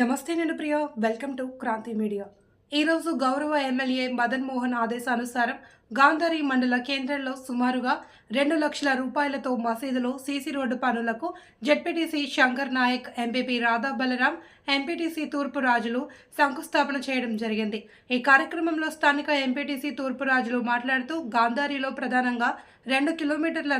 నమస్తే నేను Priya. Welcome to Kranti media. ఈరోజు గౌరవ ఎమ్మెల్యే మదన్ మోహన్ ఆదేశానుసారం గాంధారి మండల కేంద్రంలో సుమారుగా రెండు లక్షల రూపాయలతో మసీదులో సీసీ రోడ్డు పనులకు ZPTC Shankar Naik MPP Radha Balaram MPTC తూర్పు రాజులు శంకుస్థాపన చేయడం జరిగింది. ఈ కార్యక్రమంలో స్థానిక ఎంపీటీసీ తూర్పు రాజులు మాట్లాడుతూ గాంధారిలో ప్రధానంగా రెండు కిలోమీటర్ల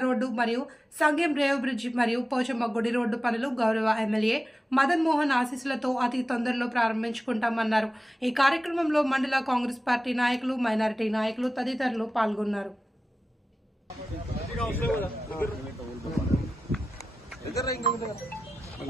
రోడ్డు మరియు సంగెం రేవ్ బ్రిడ్జ్ మరియు పోచమ్మ గుడి రోడ్డు పనులు గౌరవ ఎమ్మెల్యే మదన్ మోహన్ ఆశీస్సులతో అతి తొందరలో ప్రారంభించుకుంటామన్నారు. ఈ కార్యక్రమం కార్యక్రమంలో మండల కాంగ్రెస్ పార్టీ నాయకులు మైనారిటీ నాయకులు తదితరులు పాల్గొన్నారు.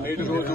నేటి రోజు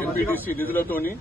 ఎంపీటీసీ నిధులతోని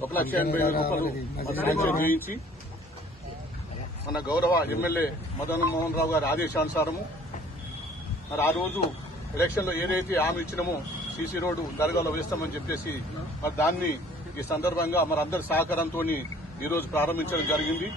ఒక లక్ష ఎనభై వేల రూపాయలు చేయించి మన గౌరవ ఎమ్మెల్యే మదన్ మోహన్ రావు గారి ఆదేశానుసారము మరి ఆ రోజు ఎలక్షన్లో ఏదైతే హామీ ఇచ్చినామో సీసీ రోడ్డు దర్గాలో వేస్తామని చెప్పేసి మరి దాన్ని ఈ సందర్భంగా మరి అందరి సహకారంతో ఈరోజు ప్రారంభించడం జరిగింది.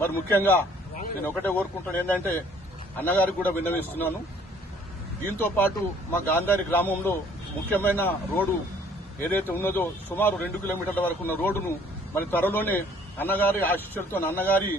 మరి ముఖ్యంగా నేను ఒకటే కోరుకుంటాను ఏంటంటే అన్నగారికి కూడా విన్నవిస్తున్నాను. దీంతో పాటు మా గాంధారి గ్రామంలో ముఖ్యమైన రోడ్డు ఏదైతే ఉన్నదో సుమారు రెండు కిలోమీటర్ల వరకు ఉన్న రోడ్డును మరి త్వరలోనే అన్నగారి ఆశీస్సులతో అన్నగారి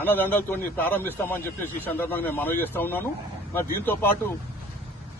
అన్నదండలతో ప్రారంభిస్తామని చెప్పేసి ఈ సందర్భంగా నేను మనవి చేస్తా ఉన్నాను. మరి దీంతో పాటు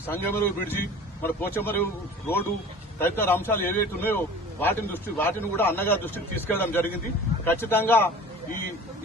సంగమరు బ్రిడ్జి మరి పోచమరు రోడ్డు తదితర అంశాలు ఏవైతే ఉన్నాయో వాటిని దృష్టి వాటిని కూడా అన్నగారి దృష్టికి తీసుకెళ్ళడం జరిగింది. ఖచ్చితంగా ఈ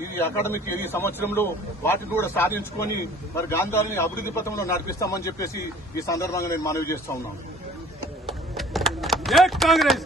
ఈ అకాడమిక్ ఈ సంవత్సరంలో వాటిని కూడా సాధించుకొని మరి గాంధారిని అభివృద్ధి పథంలో నడిపిస్తామని చెప్పేసి ఈ సందర్భంగా నేను మనవి చేస్తా ఉన్నాను. జై కాంగ్రెస్!